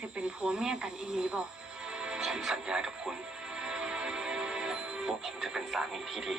สิเป็นผัวเมียกันอีนี้บอกผมสัญญากับคุณ ว่าผมจะเป็นสามีที่ดี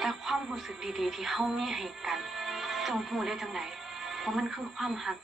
แต่ความรู้สึกดีๆ ที่เฮามีให้กัน จงหูได้จังไหนว่ามันคือความหัก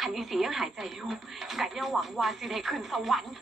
ขันอีสียังหายใจอยู่กัดอย่าหวังว่าสิได้ขึ้นสวรรค์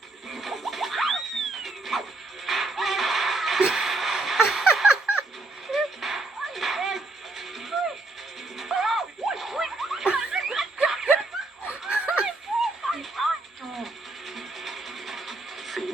สี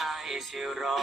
อายสิรอ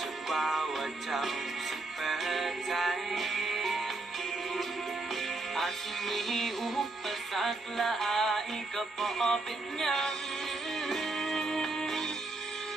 จนว่าว่าจ้าสิเปิดใจ อาจสิมีอุปสรรคหลายก็บ่เป็นยัง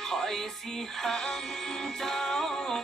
คอยสิหังเจ้า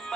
ไป